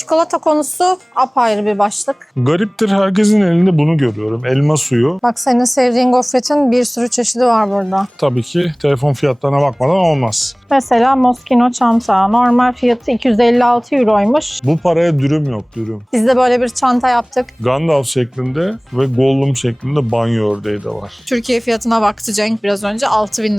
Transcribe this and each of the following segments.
Çikolata konusu apayrı bir başlık. Gariptir herkesin elinde bunu görüyorum. Elma suyu. Bak senin sevdiğin gofretin bir sürü çeşidi var burada. Tabii ki telefon fiyatlarına bakmadan olmaz. Mesela Moschino çanta. Normal fiyatı 256 euroymuş. Bu paraya dürüm yok dürüm. Biz de böyle bir çanta yaptık. Gandalf şeklinde ve Gollum şeklinde banyo ördeği de var. Türkiye fiyatına baktı Cenk biraz önce 6000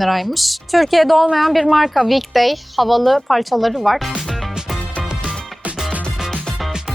liraymış. Türkiye'de olmayan bir marka Weekday havalı parçaları var.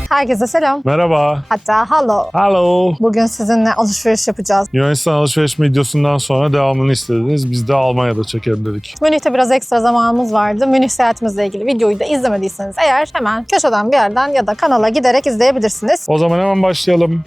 Herkese selam. Merhaba. Hatta hello. Hello. Bugün sizinle alışveriş yapacağız. Yunanistan alışveriş videosundan sonra devamını istediniz. Biz de Almanya'da çekelim dedik. Münih'te biraz ekstra zamanımız vardı. Münih seyahatimizle ilgili videoyu da izlemediyseniz eğer hemen köşeden bir yerden ya da kanala giderek izleyebilirsiniz. O zaman hemen başlayalım.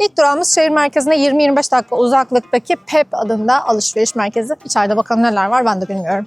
İlk durağımız şehir merkezine 20-25 dakika uzaklıktaki PEP adında alışveriş merkezi. İçeride bakalım neler var ben de bilmiyorum.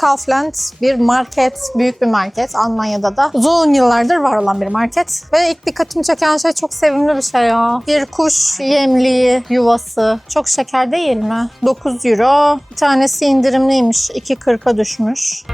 Kaufland bir market, büyük bir market. Almanya'da da uzun yıllardır var olan bir market. Ve ilk dikkatimi çeken şey çok sevimli bir şey ya. Bir kuş yemliği yuvası. Çok şeker değil mi? 9 euro. Bir tanesi indirimliymiş. 2.40'a düşmüş.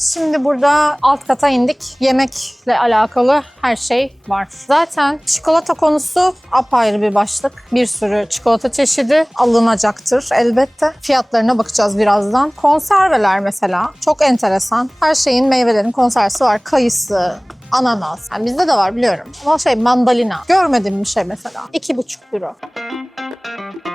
Şimdi burada alt kata indik. Yemekle alakalı her şey var. Zaten çikolata konusu apayrı bir başlık. Bir sürü çikolata çeşidi alınacaktır elbette. Fiyatlarına bakacağız birazdan. Konserveler mesela çok enteresan. Her şeyin meyvelerin konservesi var. Kayısı, ananas. Yani bizde de var biliyorum. Ama şey mandalina. Görmediğim bir şey mesela. 2,5 euro.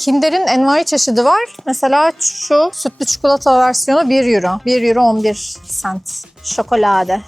Kinder'in envai çeşidi var. Mesela şu sütlü çikolata versiyonu 1 euro. 1 euro 11 cent. Şokolade.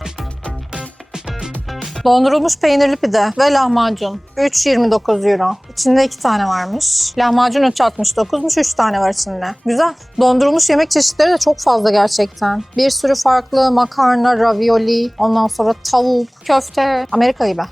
Dondurulmuş peynirli pide ve lahmacun. 3.29 euro. İçinde iki tane varmış. Lahmacun 3.69'muş. 3 tane var içinde. Güzel. Dondurulmuş yemek çeşitleri de çok fazla gerçekten. Bir sürü farklı makarna, ravioli, ondan sonra tavuk, köfte. Amerika gibi.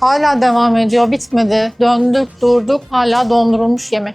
Hala devam ediyor, bitmedi. Döndük, durduk, hala dondurulmuş yemek.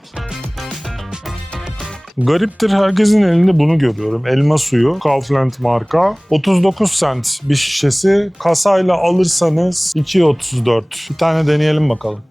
Gariptir herkesin elinde bunu görüyorum. Elma suyu, Kaufland marka. 39 cent bir şişesi. Kasayla alırsanız 2.34. Bir tane deneyelim bakalım.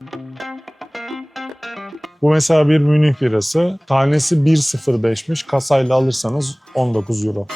Bu mesela bir Münih birası. Tanesi 1.05'miş. Kasayla alırsanız 19 euro.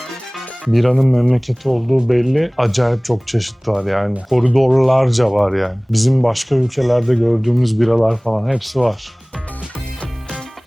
Biranın memleketi olduğu belli. Acayip çok çeşit var yani. Koridorlarca var yani. Bizim başka ülkelerde gördüğümüz biralar falan hepsi var.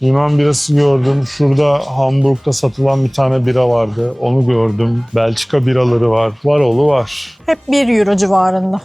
Yunan birası gördüm. Şurada Hamburg'da satılan bir tane bira vardı. Onu gördüm. Belçika biraları var. Var oğlu var. Hep 1 euro civarında.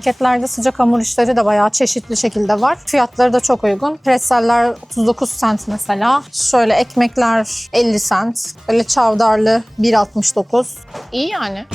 Marketlerde sıcak hamur işleri de bayağı çeşitli şekilde var. Fiyatları da çok uygun. Pretzeller 39 cent mesela. Şöyle ekmekler 50 cent. Böyle çavdarlı 1.69. İyi yani.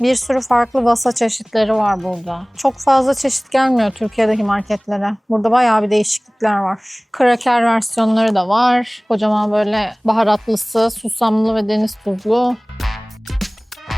Bir sürü farklı vasa çeşitleri var burada. Çok fazla çeşit gelmiyor Türkiye'deki marketlere. Burada bayağı bir değişiklikler var. Kraker versiyonları da var. Kocaman böyle baharatlısı, susamlı ve deniz tuzlu.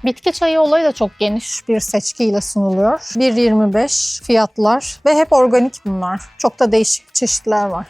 Bitki çayı olayı da çok geniş bir seçkiyle sunuluyor. 1.25 fiyatlar ve hep organik bunlar. Çok da değişik çeşitler var.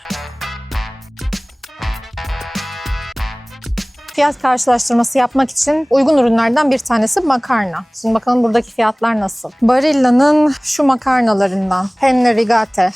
Fiyat karşılaştırması yapmak için uygun ürünlerden bir tanesi makarna. Şimdi bakalım buradaki fiyatlar nasıl? Barilla'nın şu makarnalarından Penne Rigate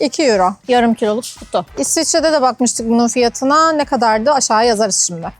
2 euro. Yarım kiloluk kutu. İsviçre'de de bakmıştık bunun fiyatına. Ne kadardı aşağıya yazarız şimdi.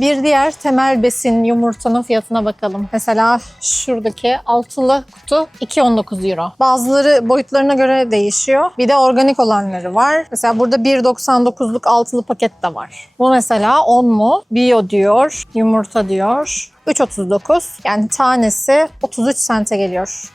Bir diğer temel besin yumurtanın fiyatına bakalım. Mesela şuradaki altılı kutu 2.19 euro. Bazıları boyutlarına göre değişiyor. Bir de organik olanları var. Mesela burada 1.99'luk altılı paket de var. Bu mesela 10 mu? Bio diyor, yumurta diyor. 3.39 yani tanesi 33 sente geliyor.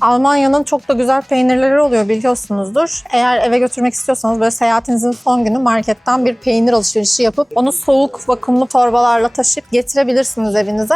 Almanya'nın çok da güzel peynirleri oluyor biliyorsunuzdur. Eğer eve götürmek istiyorsanız böyle seyahatinizin son günü marketten bir peynir alışverişi yapıp onu soğuk vakumlu torbalarla taşıyıp getirebilirsiniz evinize.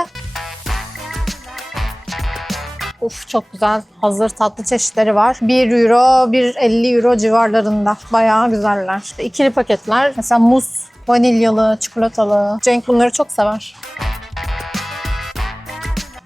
Uf çok güzel hazır tatlı çeşitleri var. 1 euro, 1.50 euro civarlarında. Bayağı güzeller. İkili paketler. Mesela muz, vanilyalı, çikolatalı. Cenk bunları çok sever.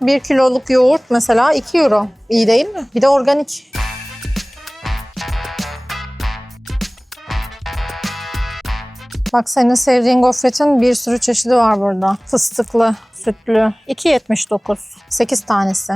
1 kiloluk yoğurt mesela 2 euro. İyi değil mi? Bir de organik. Bak senin sevdiğin gofretin bir sürü çeşidi var burada. Fıstıklı, sütlü. 2.79. 8 tanesi.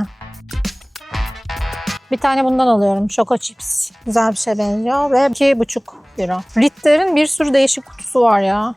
Bir tane bundan alıyorum. Choco Chips. Güzel bir şey benziyor ve 2,5 euro. Ritter'in bir sürü değişik kutusu var ya.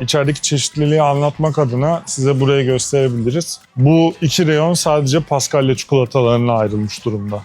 İçerideki çeşitliliği anlatmak adına size burayı gösterebiliriz. Bu iki reyon sadece Paskalya çikolatalarına ayrılmış durumda.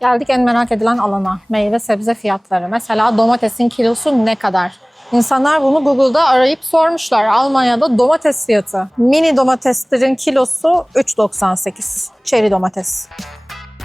Geldik en merak edilen alana. Meyve sebze fiyatları. Mesela domatesin kilosu ne kadar? İnsanlar bunu Google'da arayıp sormuşlar. Almanya'da domates fiyatı. Mini domateslerin kilosu 3.98. Çeri domates.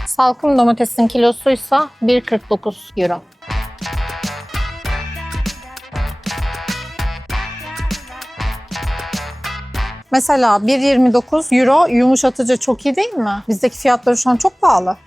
Salkım domatesin kilosuysa 1.49 euro. Mesela 1.29 euro yumuşatıcı çok iyi değil mi? Bizdeki fiyatları şu an çok pahalı.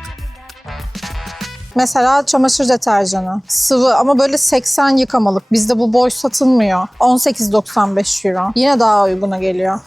Mesela çamaşır deterjanı. Sıvı ama böyle 80 yıkamalık. Bizde bu boy satılmıyor. 18.95 euro. Yine daha uyguna geliyor.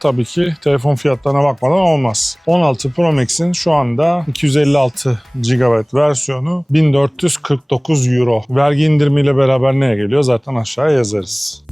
Tabii ki telefon fiyatlarına bakmadan olmaz. 16 Pro Max'in şu anda 256 GB versiyonu 1449 Euro. Vergi indirimiyle beraber neye geliyor zaten aşağıya yazarız.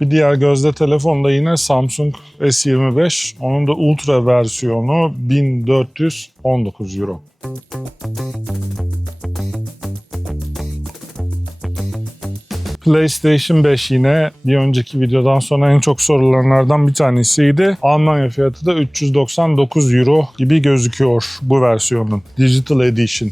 Bir diğer gözde telefon da yine Samsung S25. Onun da Ultra versiyonu 1419 Euro. PlayStation 5 yine bir önceki videodan sonra en çok sorulanlardan bir tanesiydi. Almanya fiyatı da 399 Euro gibi gözüküyor bu versiyonun. Digital Edition.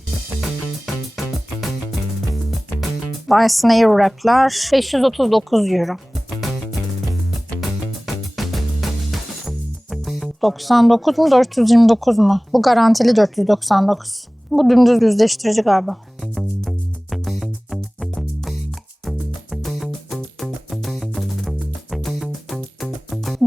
Dyson Airwrap'ler 539 euro. 99 mu 429 mu? Bu garantili 499. Bu dümdüz yüzleştirici galiba.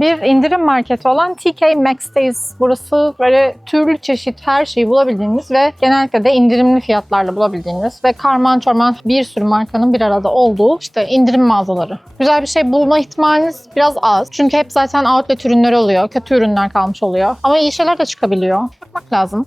Bir indirim marketi olan TK Maxx'teyiz. Burası böyle türlü çeşit her şeyi bulabildiğiniz ve genellikle de indirimli fiyatlarla bulabildiğiniz ve karman çorman bir sürü markanın bir arada olduğu işte indirim mağazaları. Güzel bir şey bulma ihtimaliniz biraz az. Çünkü hep zaten outlet ürünleri oluyor. Kötü ürünler kalmış oluyor. Ama iyi şeyler de çıkabiliyor. Bakmak lazım.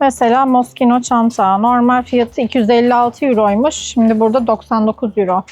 Mesela Moschino çanta. Normal fiyatı 256 euroymuş. Şimdi burada 99 euro.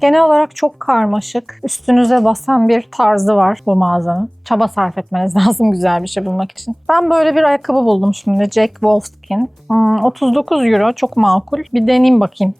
Genel olarak çok karmaşık, üstünüze basan bir tarzı var bu mağazanın. Çaba sarf etmeniz lazım güzel bir şey bulmak için. Ben böyle bir ayakkabı buldum şimdi. Jack Wolfskin. Hmm, 39 euro çok makul. Bir deneyeyim bakayım.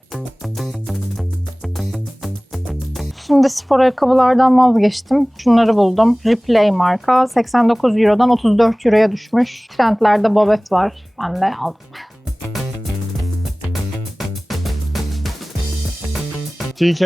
Şimdi spor ayakkabılardan vazgeçtim. Şunları buldum. Replay marka. 89 Euro'dan 34 Euro'ya düşmüş. Trendlerde bobet var. Ben de aldım. TK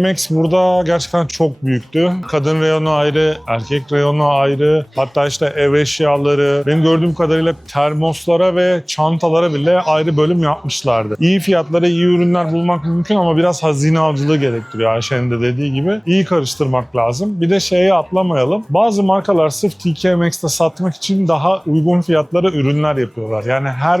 burada gerçekten çok büyüktü. Kadın reyonu ayrı, erkek reyonu ayrı. Hatta işte ev eşyaları. Benim gördüğüm kadarıyla termoslara ve çantalara bile ayrı bölüm yapmışlardı. İyi fiyatlara iyi ürünler bulmak mümkün ama biraz hazine avcılığı gerektiriyor Ayşe'nin de dediği gibi. İyi karıştırmak lazım. Bir de şeye atlamayalım. Bazı markalar sırf TK Maxx'te satmak için daha uygun fiyatlara ürünler yapıyorlar. Yani her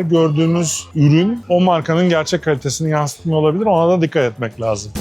gördüğünüz ürün o markanın gerçek kalitesini yansıtmıyor olabilir. Ona da dikkat etmek lazım.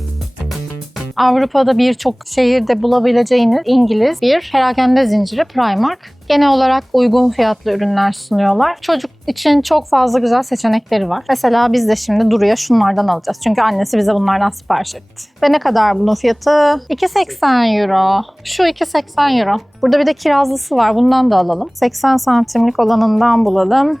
Avrupa'da birçok şehirde bulabileceğiniz İngiliz bir perakende zinciri Primark. Genel olarak uygun fiyatlı ürünler sunuyorlar. Çocuk için çok fazla güzel seçenekleri var. Mesela biz de şimdi Duru'ya şunlardan alacağız. Çünkü annesi bize bunlardan sipariş etti. Ve ne kadar bunun fiyatı? 2.80 euro. Şu 2.80 euro. Burada bir de kirazlısı var. Bundan da alalım. 80 santimlik olanından bulalım.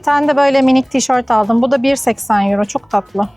Bir tane de böyle minik tişört aldım. Bu da 1.80 euro. Çok tatlı.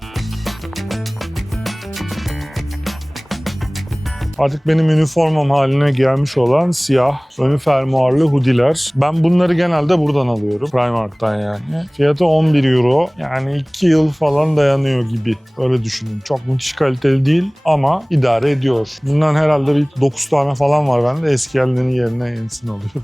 Artık benim üniformam haline gelmiş olan siyah önü fermuarlı hoodiler. Ben bunları genelde buradan alıyorum. Primark'tan yani. Fiyatı 11 euro. Yani 2 yıl falan dayanıyor gibi. Öyle düşünün. Çok müthiş kaliteli değil ama idare ediyor. Bundan herhalde bir 9 tane falan var bende. Eski yerlerinin yerine yenisini alıyorum.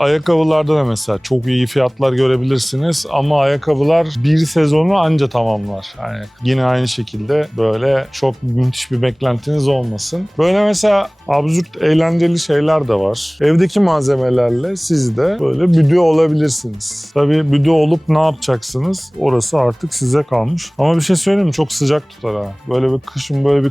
Ayakkabılarda da mesela çok iyi fiyatlar görebilirsiniz ama ayakkabılar bir sezonu anca tamamlar. Yani yine aynı şekilde böyle çok müthiş bir beklentiniz olmasın. Böyle mesela absürt eğlenceli şeyler de var. Evdeki malzemelerle siz de böyle büdü olabilirsiniz. Tabii büdü olup ne yapacaksınız? Orası artık size kalmış. Ama bir şey söyleyeyim mi? Çok sıcak tutar ha. Böyle bir kışın böyle bir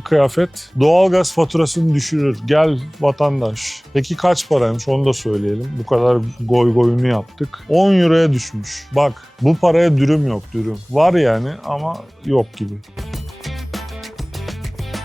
kıyafet doğalgaz faturasını düşürür. Gel vatandaş. Peki kaç paraymış onu da söyleyelim. Bu kadar goy goyunu yaptık. 10 euroya düşmüş. Bak bu paraya dürüm yok dürüm. Var yani ama yok gibi.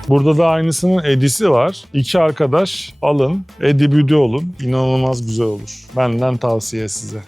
Burada da aynısının Edi'si var. İki arkadaş alın, Edi Büdü olun. İnanılmaz güzel olur. Benden tavsiye size.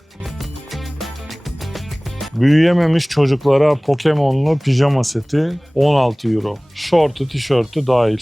Büyüyememiş çocuklara Pokemon'lu pijama seti 16 euro. Şortu, tişörtü dahil.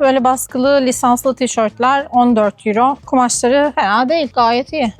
Böyle baskılı lisanslı tişörtler 14 euro. Kumaşları fena değil gayet iyi.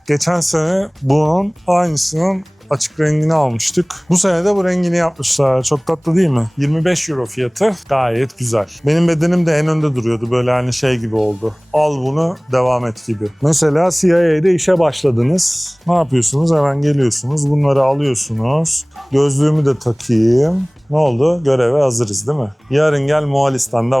Geçen sene bunun aynısının açık rengini almıştık. Bu sene de bu rengini yapmışlar. Çok tatlı değil mi? 25 euro fiyatı. Gayet güzel. Benim bedenim de en önde duruyordu. Böyle hani şey gibi oldu. Al bunu devam et gibi. Mesela CIA'de işe başladınız. Ne yapıyorsunuz? Hemen geliyorsunuz. Bunları alıyorsunuz. Gözlüğümü de takayım. Ne oldu? Göreve hazırız değil mi? Yarın gel Moğolistan'da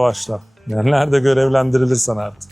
başla. Yani nerede görevlendirilirsen artık.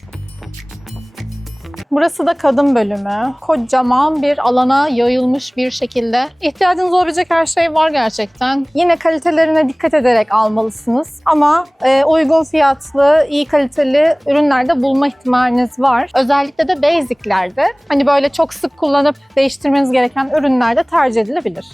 Burası da kadın bölümü. Kocaman bir alana yayılmış bir şekilde. İhtiyacınız olabilecek her şey var gerçekten. Yine kalitelerine dikkat ederek almalısınız. Ama e, uygun fiyatlı, iyi kaliteli ürünlerde bulma ihtimaliniz var. Özellikle de basic'lerde. Hani böyle çok sık kullanıp değiştirmeniz gereken ürünlerde tercih edilebilir.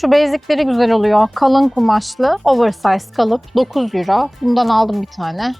Şu basicleri güzel oluyor. Kalın kumaşlı, oversize kalıp 9 euro. Bundan aldım bir tane.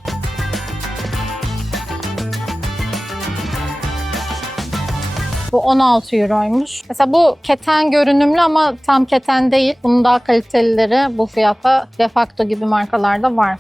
Bu 16 euroymuş. Mesela bu keten görünümlü ama tam keten değil. Bunun daha kalitelileri bu fiyata Defacto gibi markalarda var.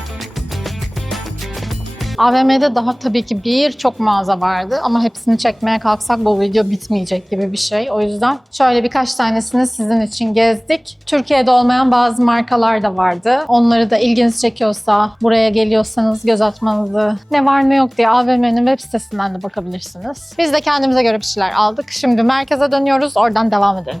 AVM'de daha tabii ki birçok mağaza vardı ama hepsini çekmeye kalksak bu video bitmeyecek gibi bir şey. O yüzden şöyle birkaç tanesini sizin için gezdik. Türkiye'de olmayan bazı markalar da vardı. Onları da ilginiz çekiyorsa, buraya geliyorsanız göz atmanızı, ne var ne yok diye AVM'nin web sitesinden de bakabilirsiniz. Biz de kendimize göre bir şeyler aldık. Şimdi merkeze dönüyoruz, oradan devam edelim.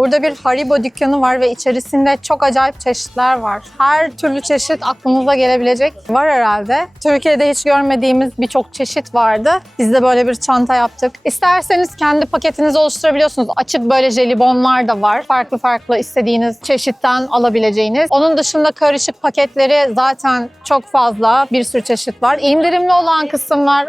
Burada bir Haribo dükkanı var ve içerisinde çok acayip çeşitler var. Her türlü çeşit aklınıza gelebilecek var herhalde. Türkiye'de hiç görmediğimiz birçok çeşit vardı. Biz de böyle bir çanta yaptık. İsterseniz kendi paketinizi oluşturabiliyorsunuz. Açık böyle jelibonlar da var. Farklı farklı istediğiniz çeşitten alabileceğiniz. Onun dışında karışık paketleri zaten çok fazla. Bir sürü çeşit var. İndirimli olan kısım var.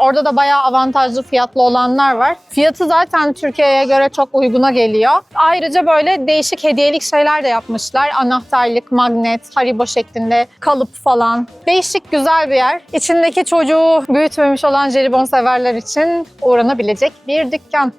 Orada da bayağı avantajlı fiyatlı olanlar var. Fiyatı zaten Türkiye'ye göre çok uyguna geliyor. Ayrıca böyle değişik hediyelik şeyler de yapmışlar. Anahtarlık, magnet, haribo şeklinde kalıp falan. Değişik güzel bir yer. İçindeki çocuğu büyütmemiş olan jelibon severler için uğranabilecek bir dükkan.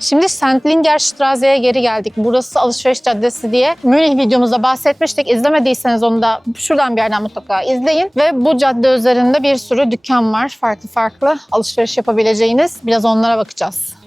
Şimdi Sendlingerstrasse'ye geri geldik. Burası alışveriş caddesi diye Münih videomuzda bahsetmiştik. İzlemediyseniz onu da şuradan bir yerden mutlaka izleyin. Ve bu cadde üzerinde bir sürü dükkan var. Farklı farklı alışveriş yapabileceğiniz. Biraz onlara bakacağız.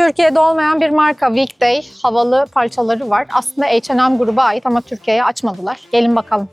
Türkiye'de olmayan bir marka Weekday havalı parçaları var. Aslında H&M gruba ait ama Türkiye'ye açmadılar. Gelin bakalım.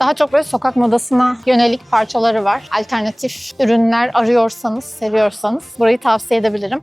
Daha çok böyle sokak modasına yönelik parçaları var. Alternatif ürünler arıyorsanız, seviyorsanız burayı tavsiye edebilirim.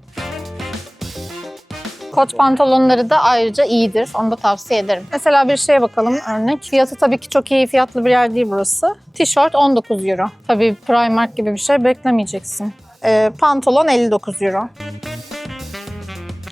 Kot pantolonları da ayrıca iyidir. Onu da tavsiye ederim. Mesela bir şeye bakalım örnek. Fiyatı tabii ki çok iyi fiyatlı bir yer değil burası. Tişört 19 euro. Tabii Primark gibi bir şey beklemeyeceksin. Ee, pantolon 59 euro.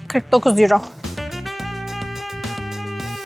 49 euro.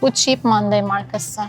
Bu Cheap Monday markası.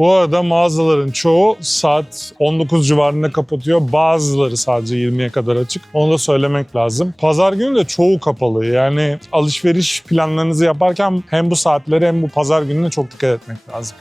Bu arada mağazaların çoğu saat 19 civarında kapatıyor. Bazıları sadece 20'ye kadar açık. Onu da söylemek lazım. Pazar günü de çoğu kapalı. Yani alışveriş planlarınızı yaparken hem bu saatlere hem bu pazar gününe çok dikkat etmek lazım.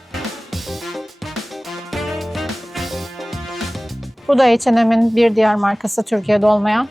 Bu da H&M'in bir diğer markası Türkiye'de olmayan.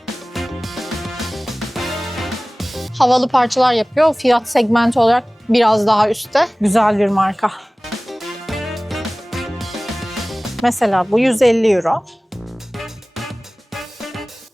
Havalı parçalar yapıyor. Fiyat segmenti olarak biraz daha üstte. Güzel bir marka. Mesela bu 150 euro.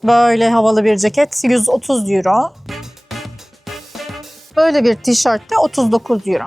Böyle havalı bir ceket 130 euro. Böyle bir tişört de 39 euro.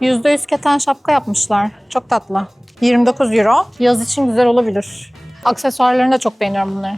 %100 keten şapka yapmışlar. Çok tatlı. 29 euro. Yaz için güzel olabilir. Aksesuarlarını da çok beğeniyorum bunları.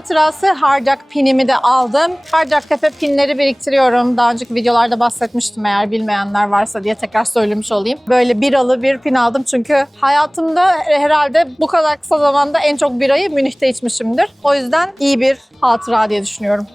Hatırası harcak pinimi de aldım. Harcak tepe pinleri biriktiriyorum. Daha önceki videolarda bahsetmiştim eğer bilmeyenler varsa diye tekrar söylemiş olayım. Böyle biralı bir pin aldım çünkü hayatımda herhalde bu kadar kısa zamanda en çok birayı Münih'te içmişimdir. O yüzden iyi bir hatıra diye düşünüyorum.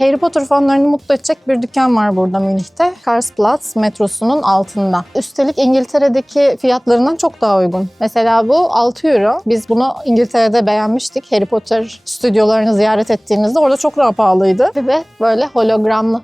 Harry Potter fanlarını mutlu edecek bir dükkan var burada Münih'te. Karlsplatz metrosunun altında. Üstelik İngiltere'deki fiyatlarından çok daha uygun. Mesela bu 6 euro. Biz bunu İngiltere'de beğenmiştik. Harry Potter stüdyolarını ziyaret ettiğimizde orada çok daha pahalıydı. Ve böyle hologramlı.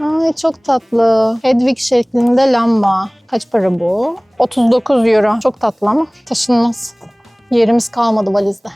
Ay çok tatlı. Hedwig şeklinde lamba. Kaç para bu? 39 euro. Çok tatlı ama taşınmaz. Yerimiz kalmadı valizde.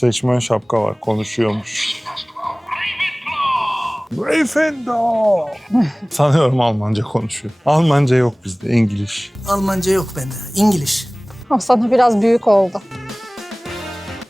Seçmen şapka var, konuşuyormuş. Gryffindor. Sanıyorum Almanca konuşuyor. Almanca yok bizde, İngiliz. Almanca yok bende. İngiliz. O sana biraz büyük oldu.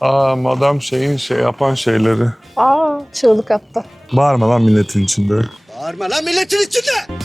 Aa madam şeyin şey yapan şeyleri. Aa, çığlık attı. Bağırma lan milletin içinde. Bağırma lan milletin içinde!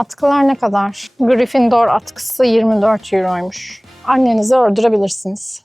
Atkılar ne kadar? Gryffindor atkısı 24 euroymuş. Annenizi öldürebilirsiniz.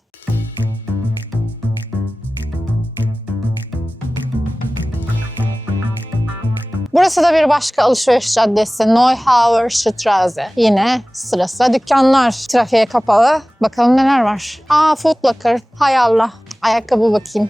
Burası da bir başka alışveriş caddesi. Neuhauer Straße. Yine sıra sıra dükkanlar. Trafiğe kapalı. Bakalım neler var. Aa Foot Locker. Hay Allah. Ayakkabı bakayım.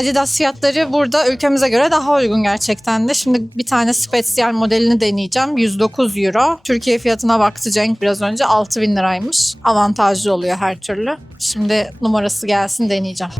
Adidas fiyatları burada ülkemize göre daha uygun gerçekten de. Şimdi bir tane spesiyel modelini deneyeceğim. 109 euro. Türkiye fiyatına baktı Cenk biraz önce. 6000 liraymış. Avantajlı oluyor her türlü. Şimdi numarası gelsin deneyeceğim.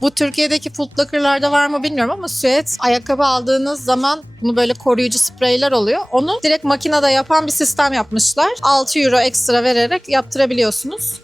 Bu Türkiye'deki footlocker'larda var mı bilmiyorum ama süet ayakkabı aldığınız zaman bunu böyle koruyucu spreyler oluyor. Onu direkt makinede yapan bir sistem yapmışlar. 6 euro ekstra vererek yaptırabiliyorsunuz.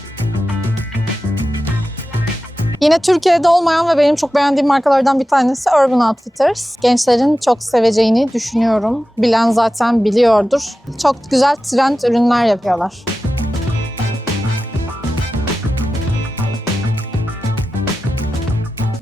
Yine Türkiye'de olmayan ve benim çok beğendiğim markalardan bir tanesi Urban Outfitters. Gençlerin çok seveceğini düşünüyorum. Bilen zaten biliyordur. Çok güzel trend ürünler yapıyorlar.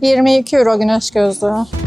...22 euro güneş gözlüğü.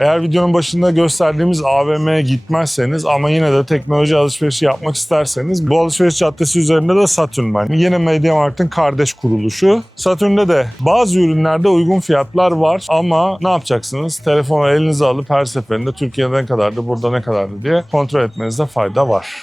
Eğer videonun başında gösterdiğimiz AVM'ye gitmezseniz ama yine de teknoloji alışverişi yapmak isterseniz bu alışveriş caddesi üzerinde de Saturn var. Yine MediaMarkt'ın kardeş kuruluşu. Satürn'de de bazı ürünlerde uygun fiyatlar var ama ne yapacaksınız? Telefonu elinize alıp her seferinde Türkiye'de ne kadardı, burada ne kadardı diye kontrol etmenizde fayda var.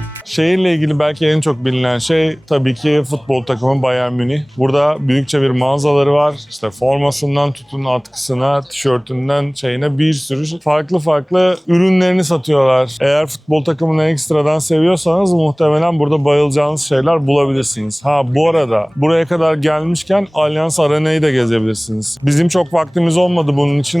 Şehirle ilgili belki en çok bilinen şey tabii ki futbol takımı Bayern Münih. Burada büyükçe bir mağazaları var. İşte formasından tutun atkısına, tişörtünden şeyine bir sürü farklı farklı ürünlerini satıyorlar. Eğer futbol takımını ekstradan seviyorsanız muhtemelen burada bayılacağınız şeyler bulabilirsiniz. Ha bu arada buraya kadar gelmişken Allianz Arena'yı da gezebilirsiniz. Bizim çok vaktimiz olmadı bunun için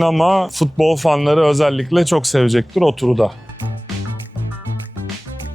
ama futbol fanları özellikle çok sevecektir o da.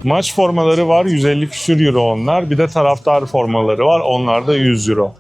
Maç formaları var 150 küsür euro onlar. Bir de taraftar formaları var onlar da 100 euro.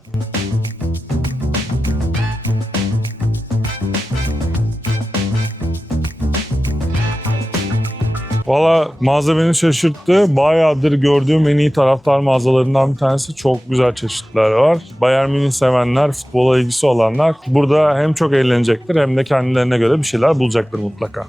Valla mağaza beni şaşırttı. Bayağıdır gördüğüm en iyi taraftar mağazalarından bir tanesi. Çok güzel çeşitler var. Bayern Münih sevenler, futbola ilgisi olanlar burada hem çok eğlenecektir hem de kendilerine göre bir şeyler bulacaktır mutlaka.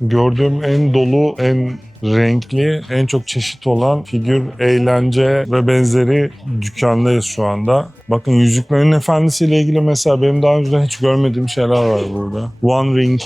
Gördüğüm en dolu, en renkli, en çok çeşit olan figür, eğlence ve benzeri dükkandayız şu anda. Bakın Yüzüklerin Efendisi ile ilgili mesela benim daha önce hiç görmediğim şeyler var burada. One Ring,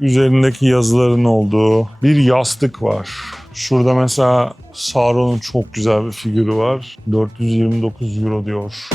üzerindeki yazıların olduğu bir yastık var. Şurada mesela Sauron'un çok güzel bir figürü var. 429 euro diyor.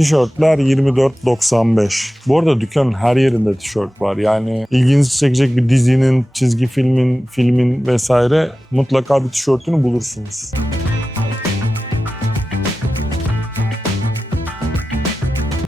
Tişörtler 24.95. Bu arada dükkanın her yerinde tişört var. Yani ilginizi çekecek bir dizinin, çizgi filmin, filmin vesaire mutlaka bir tişörtünü bulursunuz.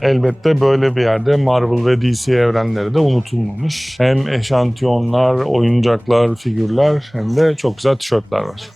Elbette böyle bir yerde Marvel ve DC evrenleri de unutulmamış. Hem eşantiyonlar, oyuncaklar, figürler hem de çok güzel tişörtler var.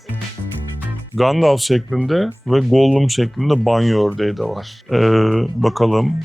Gandalf şeklinde ve Gollum şeklinde banyo ördeği de var. Ee, bakalım.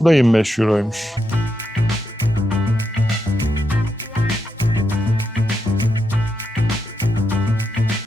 Bu da 25 euroymuş.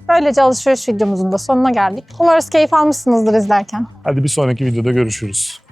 Böylece alışveriş videomuzun da sonuna geldik. Umarız keyif almışsınızdır izlerken. Hadi bir sonraki videoda görüşürüz.